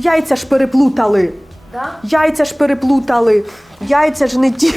Яйця ж переплутали. Да? Яйця ж переплутали. Яйця ж не ті.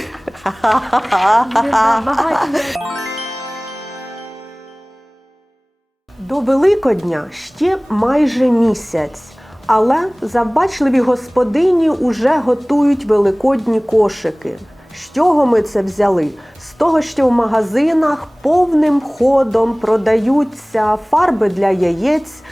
До Великодня ще майже місяць, але завбачливі господині уже готують великодні кошики. З чого ми це взяли? З того, що в магазинах повним ходом продаються фарби для яєць,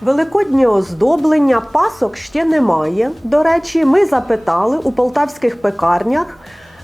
великоднє оздоблення, пасок ще немає. До речі, ми запитали у полтавських пекарнях.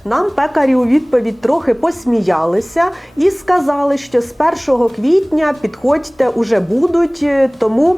Нам пекарі у відповідь трохи посміялися і сказали, що з 1 квітня підходьте уже будуть, тому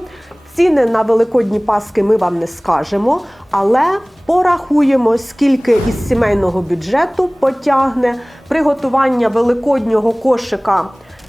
ціни на великодні паски ми вам не скажемо, але порахуємо, скільки із сімейного бюджету потягне приготування великоднього кошика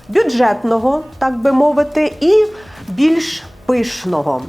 бюджетного, так би мовити, і більш пишного.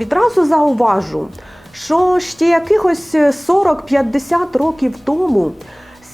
Відразу зауважу, що ще якихось 40-50 років тому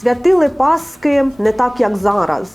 святили Паски не так, як зараз.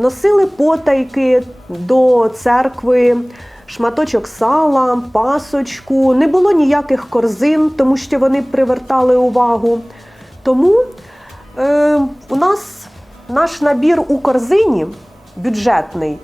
Носили потайки до церкви, шматочок сала, пасочку. Не було ніяких корзин, тому що вони привертали увагу. Тому е, у нас наш набір у корзині бюджетний,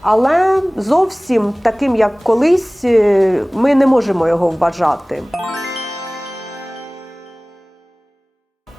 але зовсім таким, як колись, е, ми не можемо його вважати.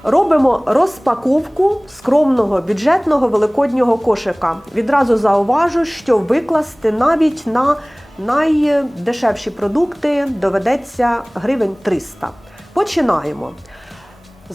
Робимо розпаковку скромного бюджетного великоднього кошика. Відразу зауважу, що викласти навіть на найдешевші продукти доведеться гривень 300. Починаємо.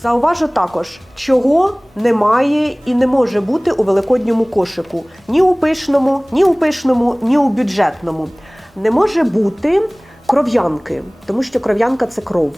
Зауважу також, чого немає і не може бути у великодньому кошику. Ні у пишному, ні у пишному, ні у бюджетному. Не може бути кров'янки, тому що кров'янка це кров.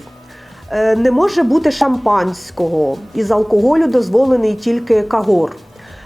Е, Не може бути шампанського. Із алкоголю дозволений тільки кагор.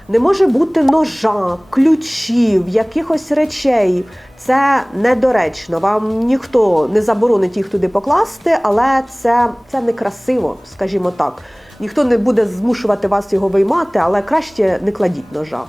Не може бути ножа, ключів, якихось речей. Це недоречно. Вам ніхто не заборонить їх туди покласти, але це, це некрасиво, скажімо так. Ніхто не буде змушувати вас його виймати, але краще не кладіть ножа.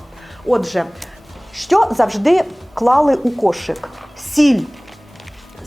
Отже, що завжди клали у кошик? Сіль.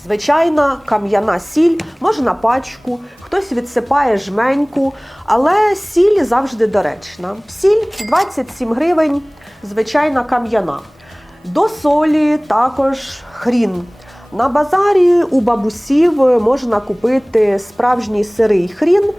Звичайна кам'яна сіль, можна пачку, хтось відсипає жменьку, але сіль завжди доречна. Сіль 27 гривень, звичайна кам'яна. До солі також хрін. На базарі у бабусів можна купити справжній сирий хрін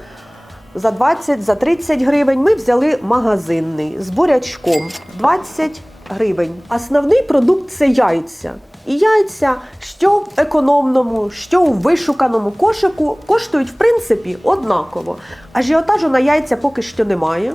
за 20, за 30 гривень. Ми взяли магазинний з бурячком 20 гривень. Основний продукт це яйця. І яйця, що в економному, що у вишуканому кошику, коштують в принципі однаково. Ажіотажу на яйця поки що немає.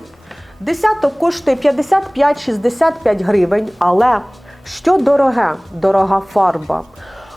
Десяток коштує 55-65 гривень, але що дороге? Дорога фарба.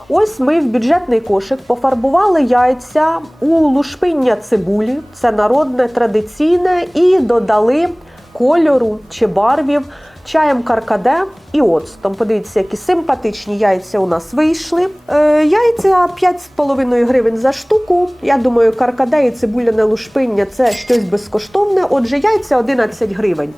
Ось ми в бюджетний кошик пофарбували яйця у лушпиння цибулі, це народне, традиційне, і додали кольору чи барвів чаєм каркаде і оцтом. Подивіться, які симпатичні яйця у нас вийшли. Е, яйця 5,5 гривень за штуку. Я думаю, каркаде і цибуляне лушпиння це щось безкоштовне. Отже, яйця 11 гривень.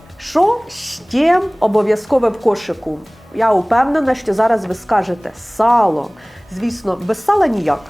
Що ще обов'язкове в кошику? Я упевнена, що зараз ви скажете сало. Звісно, без сала ніяк.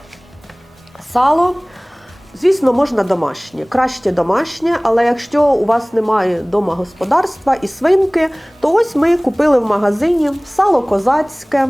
Сало, звісно, можна домашнє. Краще домашнє, але якщо у вас немає дома господарства і свинки, то ось ми купили в магазині сало козацьке.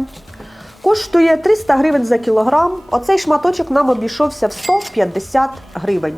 Коштує 300 гривень за кілограм. Оцей шматочок нам обійшовся в 150 гривень.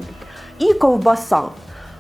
І ковбаса.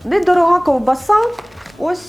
Недорога ковбаса. Ось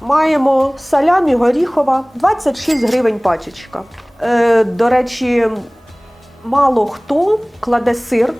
маємо салямі горіхова 26 гривень пачечка. Е, до речі, мало хто кладе сир,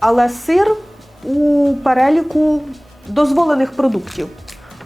але сир у переліку дозволених продуктів.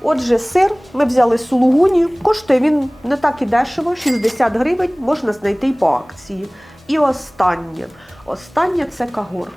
Отже, сир ми взяли з сулугуні, коштує він не так і дешево, 60 гривень, можна знайти і по акції. І останнє. Останнє це кагор.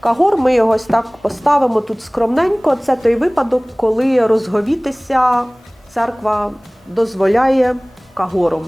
Кагор ми його ось так поставимо тут скромненько. Це той випадок, коли розговітися церква дозволяє кагором.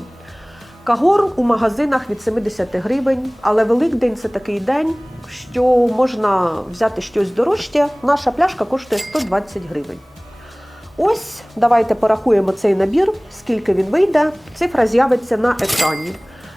Кагор у магазинах від 70 гривень, але Великдень це такий день, що можна взяти щось дорожче. Наша пляшка коштує 120 гривень. Ось, давайте порахуємо цей набір, скільки він вийде. Цифра з'явиться на екрані.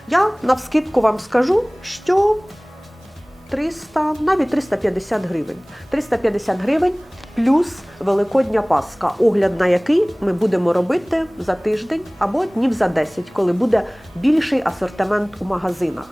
Я навскидку вам скажу, що 300, навіть 350 гривень. 350 гривень плюс Великодня Пасха, огляд на який ми будемо робити за тиждень або днів за 10, коли буде більший асортимент у магазинах.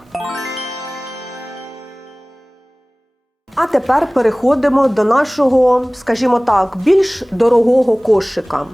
А тепер переходимо до нашого, скажімо так, більш дорогого кошика.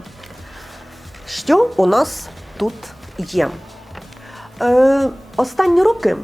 Що у нас тут є? Е, останні роки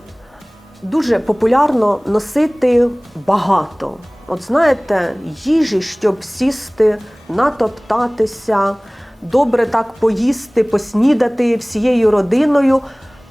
дуже популярно носити багато. От знаєте, їжі, щоб сісти, натоптатися, добре так поїсти, поснідати всією родиною.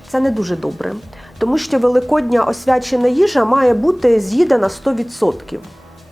Це не дуже добре. Тому що великодня освячена їжа має бути з'їдена 100%.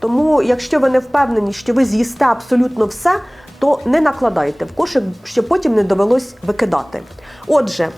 Тому, якщо ви не впевнені, що ви з'їсте абсолютно все, то не накладайте в кошик, щоб потім не довелось викидати. Отже,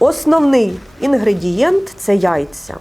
основний інгредієнт це яйця.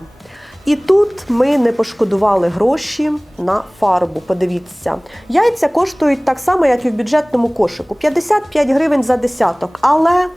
І тут ми не пошкодували гроші на фарбу. Подивіться, яйця коштують так само, як і в бюджетному кошику 55 гривень за десяток. Але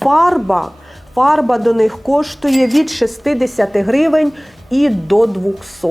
фарба, фарба до них коштує від 60 гривень і до 200.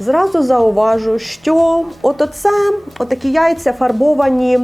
Зразу зауважу, що от оце, отакі яйця фарбовані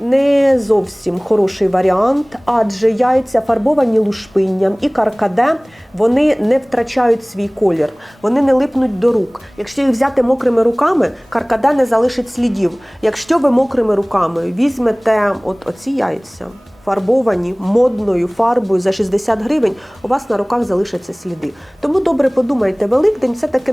не зовсім хороший варіант, адже яйця фарбовані лушпинням і каркаде, вони не втрачають свій колір, вони не липнуть до рук. Якщо їх взяти мокрими руками, каркаде не залишить слідів. Якщо ви мокрими руками візьмете от оці яйця, фарбовані модною фарбою за 60 гривень, у вас на руках залишаться сліди. Тому добре подумайте, Великдень це таке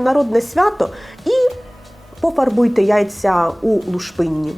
народне свято і пофарбуйте яйця у лушпинні.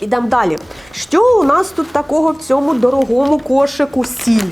Ідемо далі. Що у нас тут такого в цьому дорогому кошику сіль?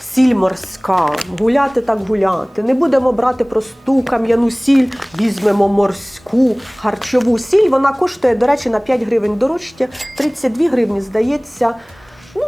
Сіль морська. Гуляти так гуляти. Не будемо брати просту кам'яну сіль, візьмемо морську, харчову сіль. Вона коштує, до речі, на 5 гривень дорожче, 32 гривні, здається. Ну,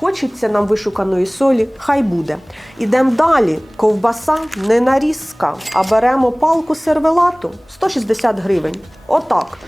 Хочеться нам вишуканої солі, хай буде. Ідемо далі. Ковбаса не нарізка, а беремо палку сервелату 160 гривень. Отак.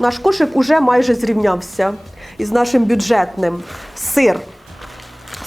Наш кошик уже майже зрівнявся із нашим бюджетним. Сир.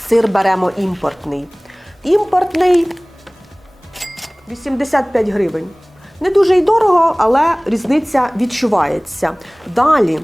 Сир беремо імпортний. Імпортний 85 гривень. Не дуже й дорого, але різниця відчувається. Далі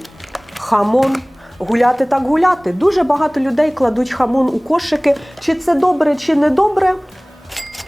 хамон. Гуляти так гуляти. Дуже багато людей кладуть хамон у кошики. Чи це добре, чи не добре,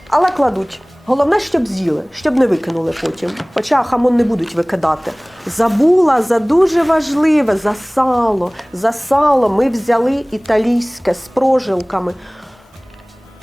але кладуть. Головне, щоб з'їли, щоб не викинули потім. Хоча хамон не будуть викидати. Забула за дуже важливе, за сало. За сало ми взяли італійське з прожилками.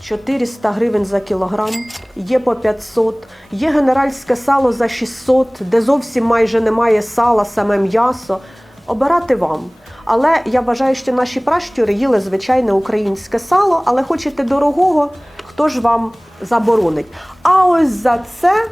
400 гривень за кілограм, є по 500, є генеральське сало за 600, де зовсім майже немає сала, саме м'ясо. Обирати вам. Але я вважаю, що наші пращури їли звичайне українське сало, але хочете дорогого, хто ж вам заборонить? А ось за це,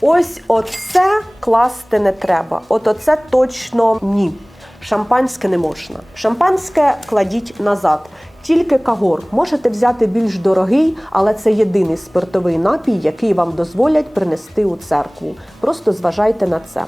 ось оце класти не треба. От оце точно ні. Шампанське не можна. Шампанське кладіть назад. Тільки кагор можете взяти більш дорогий, але це єдиний спиртовий напій, який вам дозволять принести у церкву. Просто зважайте на це.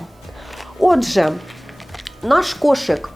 Отже, наш кошик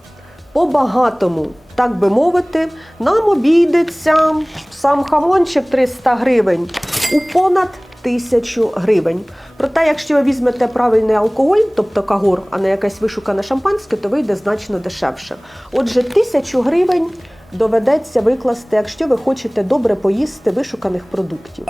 по-багатому, так би мовити, нам обійдеться сам хамончик 300 гривень у понад тисячу гривень. Проте, якщо ви візьмете правильний алкоголь, тобто кагор, а не якесь вишукане шампанське, то вийде значно дешевше. Отже, тисячу гривень доведеться викласти, якщо ви хочете добре поїсти вишуканих продуктів.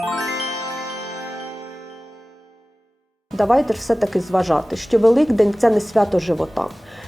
Давайте все-таки зважати, що Великдень це не свято живота.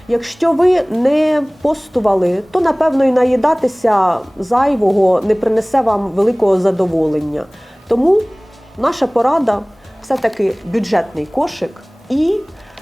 Якщо ви не постували, то напевно і наїдатися зайвого не принесе вам великого задоволення. Тому наша порада все-таки бюджетний кошик і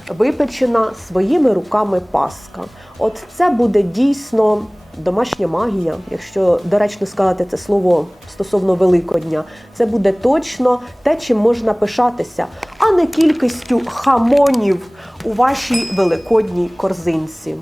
випечена своїми руками паска. От це буде дійсно домашня магія, якщо доречно сказати це слово стосовно Великодня. Це буде точно те, чим можна пишатися, а не кількістю хамонів у вашій великодній корзинці.